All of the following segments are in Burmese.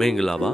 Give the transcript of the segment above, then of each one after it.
မင်္ဂလာပါ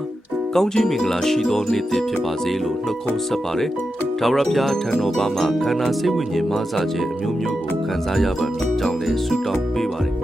ကောင်းကြီးမင်္ဂလာရှိသောနေ့တစ်ဖြစ်ပါစေလို့နှုတ်ခွန်းဆက်ပါတယ်ဒါဝရပြားထံတော်ပါမှာခန္ဓာစိတ်ဝိညာဉ်မဆခြင်းအမျိုးမျိုးကိုခံစားရပါမည်အကြောင်းလည်းဆုတောင်းပေးပါတယ်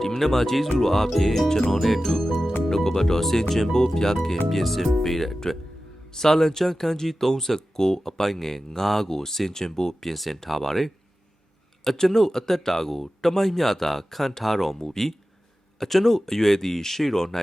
ဒီမနေ့မှာယေရှုတော်အားဖြင့်ကျွန်တော်နဲ့အတူနှုတ်ကပတ်တော်ဆင်ခြင်ဖို့ဘုရားသခင်ပြင်ဆင်ပေးတဲ့အတွက်စာလံကျမ်းခန်းကြီး39အပိုင်ငယ်9ကိုဆင်ခြင်ဖို့ပြင်ဆင်ထားပါတယ်အကျွန်ုပ်အသက်တာကို တမိုက်မျှသာခံထားတော်မူပြီးအကျွန်ုပ်အရွယ်သည်ရှေ့တော်၌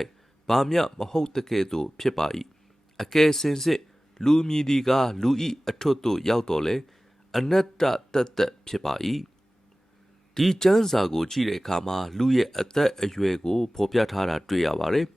ဘာမျှမဟုတ်တကဲ့သို့ဖြစ်ပါ၏အကယ်စင်စစ်လူမြည်ဒီကလူဤအထွတ်သို့ရောက်တော်လဲအနတ္တတတ်တတ်ဖြစ်ပါ၏ဒီကျမ်းစာကိုကြည့်တဲ့အခါမှာလူရဲ့အသက်အရွယ်ကိုဖော်ပြထားတာတွေ့ရပါတယ်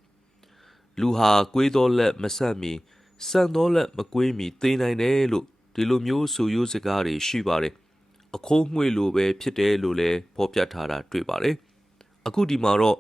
လူဟာကွေးတော်လက်မဆက်မီစံတော်လက်မကွေးမီသိနိုင်တယ်လို့ဒီလိုမျိုးဆိုရိုးစကားတွေရှိပါတယ်အခိုးငွေလိုပဲဖြစ်တယ်လို့လည်းဖော်ပြထားတာတွေ့ပါတယ်အခုဒီမှာတော့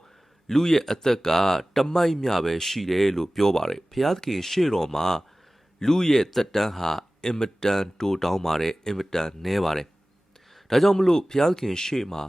လူရဲ့အသက်ကတမိုက်မြပဲရှိတယ်လို့ပြောပါတယ်ဘုရားသခင်ရှေ့တော်မှာလူရဲ့သက်တမ်းဟာအင်မတန်တိုတောင်းပါတယ်အင်မတန်နည်းပါတယ်ဒါကြောင့်မလို့ဘုရားသခင်ရှေ့မှာ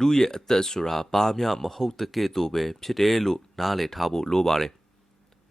လူရဲ့အသက်ဆိုတာဘာမှမဟုတ်တဲ့ကဲ့သို့ပဲဖြစ်တယ်လို့နားလည်ထားဖို့လိုပါတယ်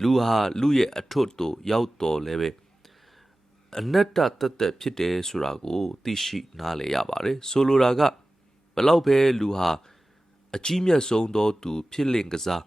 လူဟာလူရဲ့အထွတ်သို့ရောက်တော်လဲပဲအနတ္တတသက်ဖြစ်တယ်ဆိုတာကိုသိရှိနားလည်ရပါတယ်ဆိုလိုတာကဘလောက်ပဲလူဟာ အကြီးမြတ်ဆုံးသောသူ ဖြစ်လင့်ကစား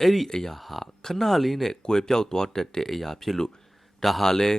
အဲ့ဒီအရာဟာခဏလေးနဲ့ကွယ်ပြောက်သွားတတ်တဲ့အရာဖြစ်လို့ဒါဟာလဲ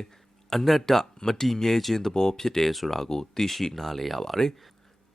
အနတ္တမတည်မြဲခြင်းသဘောဖြစ်တယ်ဆိုတာကို သိရှိနားလည်ရပါတယ်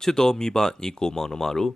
ချစ်တော်မိဘညီကိုမောင်နှမတို့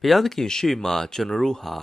ဘုရားသခင်ရှေ့မှာကျွန်တော်တို့ဟာ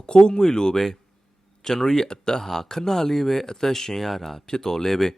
အခိုးငွေလိုပဲကျွန်တော်ရဲ့အသက်ဟာခဏလေးပဲအသက်ရှင်ရတာဖြစ်တော်လဲပဲ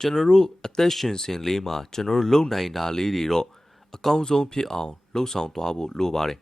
ကျွန်တော်တို့အသက်ရှင်စဉ်လေးမှာကျွန်တော်တို့လုံနိုင်တာလေးတွေတော့အကောင်းဆုံးဖြစ်အောင်လှုပ်ဆောင်သွားဖို့လိုပါတယ်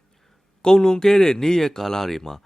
ကုံလွန်ခဲ့တဲ့နေ့ရက်ကာလတွေမှာ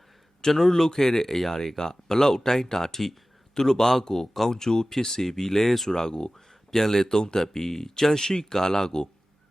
ကျွန်တော်တို့လုပ်ခဲ့တဲ့အရာတွေကဘလောက်အတိုင်းတာထိသူတို့ဘာကိုကောင်းကျိုးဖြစ်စေပြီလဲဆိုတာကို ပြန်လည်သုံးသပ်ပြီးကြံရှိကာလကို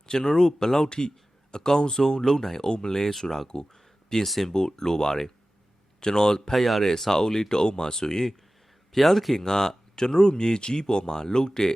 ကျွန်တော်တို့ဘလောက်ထိအကောင်းဆုံးလုပ်နိုင်အောင်မလဲဆိုတာကိုပြင်ဆင်ဖို့လိုပါတယ်ကျွန်တော်ဖတ်ရတဲ့စာအုပ်လေးတစ်အုပ်မှာဆိုရင်ဘုရားသခင်ကကျွန်တော်တို့မြေကြီးပေါ်မှာလှုပ်တဲ့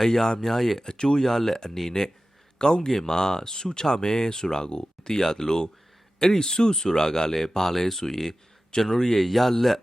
အရာများရဲ့အကျိုးရလက်အနေနဲ့ကောင်းကင်မှာဆုချမယ်ဆိုတာကိုသိရသလို အဲ့ဒီစုဆိုတာကလည်းဘာလဲဆိုရင်ကျွန်တော်ရဲ့ရလက်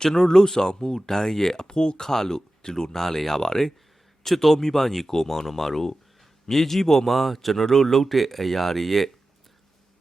ကျွန်တော်လှုပ်ဆောင်မှုတိုင်းရဲ့အဖို့ခလို့ဒီလိုနားလည်ရပါတယ်ချစ်တော်မိဘညီကိုမောင်နှမတို့မြေကြီးပေါ်မှာကျွန်တော်တို့လှုပ်တဲ့အရာတွေရဲ့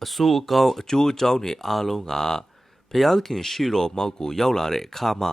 အဆိုးအကောင်းအကျိုးအကြောင်းတွေအားလုံးကဘုရားသခင်ရှေ့တော်မောက်ကိုရောက်လာတဲ့အခါမှာ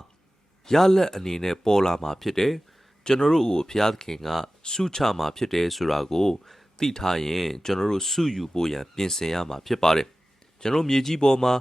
ရလက်အနေနဲ့ပေါ်လာမှာဖြစ်တယ်ကျွန်တော်တို့ကိုဘုရားသခင်ကဆုချမှာဖြစ်တယ်ဆိုတာကို သိထားရင်ကျွန်တော်တို့စုယူဖို့ရန်ပြင်ဆင်ရမှာဖြစ်ပါတယ်ကျွန်တော်မြေကြီးပေါ်မှာ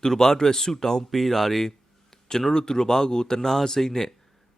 သူတစ်ပါးအတွက်ဆုတောင်းပေးတာတွေကျွန်တော်တို့သူတစ်ပါးကိုတနာစိတ်နဲ့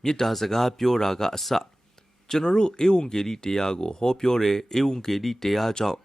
မေတ္တာစကားပြောတာကအစကျွန်တော်တို့ဧဝံဂေလိတရားကိုဟောပြောတယ်ဧဝံဂေလိတရားကြောင့်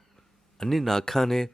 အနစ်နာခံတယ်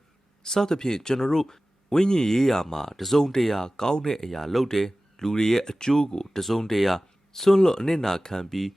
စသဖြင့်ကျွန်တော်တို့ဝိညာဉ်ရေးရာမှာတစုံတရာကောင်းတဲ့အရာလုပ်တယ်လူတွေရဲ့အကျိုးကိုတစုံတရာဆွန့်လွတ်အနစ်နာခံပြီး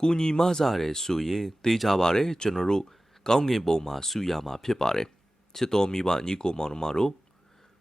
ကူညီမဆတယ်ဆိုရင်သိကြပါတယ်ကျွန်တော်တို့ ကောင်းကင်ဘုံမှာဆုရမှာဖြစ်ပါတယ်ချစ်တော်မိဘညီကိုမောင်နှမတို့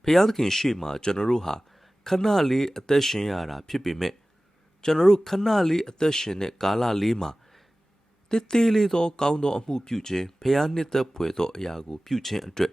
ဖျားသခင်ရှေ့မှာကျွန်တော်တို့ဟာခဏလေးအသက်ရှင်ရတာဖြစ်ပေမဲ့ကျွန်တော်တို့ခဏလေးအသက်ရှင်တဲ့ကာလလေးမှာတေးသေးလေးသောကောင်းသောအမှုပြုခြင်းဖျားနှစ်သက်ဖွယ်သောအရာကိုပြုခြင်းအတွက်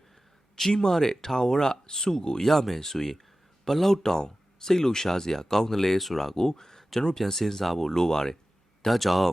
ကြီးမားတဲ့ထာဝရဆုကိုရမယ်ဆိုရင်ဘလောက်တောင်စိတ်လှုပ်ရှားစရာကောင်းတယ်လဲဆိုတာကိုကျွန်တော်ပြန်စဉ်းစားဖို့လိုပါတယ်။ဒါကြောင့်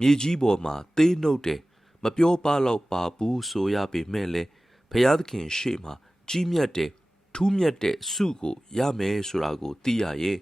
မြေကြီးပေါ်မှာသေးနှုတ်တယ် မပြောပါတော့ပါဘူးဆိုရပေမဲ့လည်းဘုရားသခင်ရှေ့မှာကြီးမြတ်တဲ့ထူးမြတ်တဲ့ဆုကိုရမယ်ဆိုတာကိုသိရရင်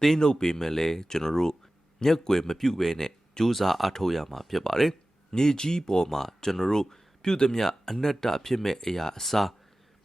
သေးနှုတ်ပေမဲ့လည်းကျွန်တော်တို့မျက်ကွယ်မပြုတ်ဘဲနဲ့ကြိုးစားအားထုတ်ရမှာဖြစ်ပါတယ်။မြေကြီးပေါ်မှာကျွန်တော်တို့ပြုသမျှအနတ္တဖြစ်မဲ့အရာအစား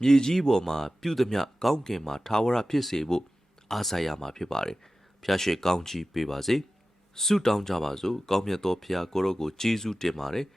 မြေကြီးပေါ်မှာပြုသမျှကောင်းကင်မှာထာဝရဖြစ်စေဖို့အားဆိုင်ရမှာဖြစ်ပါတယ်။ဖျားရှိကောင်းချီးပေးပါစေ။ဆုတောင်းကြပါစို့။ကောင်းမြတ်သောဖျားကိုရောကိုကျေးဇူးတင်ပါတယ်။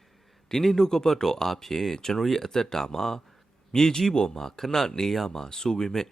ဒီနေ့နှုတ်ကပတ်တော်အားဖြင့်ကျွန်တော်ရဲ့အသက်တာမှာမြေကြီးပေါ်မှာခဏနေရမှာဆိုပေမဲ့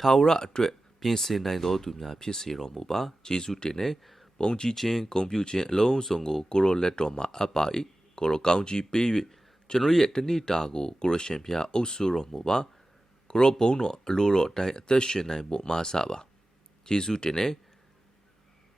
ထာဝရအတွက်ပြင်ဆင်နိုင်သောသူများဖြစ်စေတော်မူပါ။ကျေးဇူးတင်တယ်။ပုံကြီးခြင်းဂုံပြုခြင်းအလုံးစုံကိုကိုရောလက်တော်မှာအပ်ပါ၏။ကိုရောကောင်းကြီးပေး၍ကျွန်တော်ရဲ့တဏိတာကိုကိုရရှင်ဖျားအုပ်ဆိုးတော်မူပါ။ကိုရောဘုံတော်အလိုတော်အတိုင်းအသက်ရှင်နိုင်ဖို့မဆပါ။ယေရှုတင်တဲ့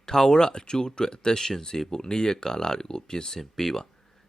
ထာဝရအကျိုးအတွက်အသက်ရှင်စေဖို့နေ့ရက်ကာလတွေကိုပြင်ဆင်ပေးပါ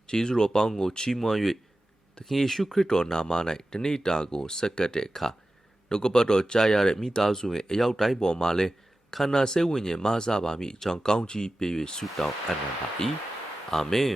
ယေရှုတော်ပေါင်းကိုချီးမွမ်း၍သခင်ယေရှုခရစ်တော်နာမ၌တနေ့တာကိုဆက်ကပ်တဲ့အခါနှုတ်ကပတ်တော်ကြားရတဲ့မိသားစုရဲ့အရောက်တိုင်းပေါ်မှာလဲခန္ဓာစိတ်ဝိညာဉ်မဆပါမိအကြောင်းကောင်းကြီးပေး၍ဆုတောင်းအပ်နှံပါ၏အာမင်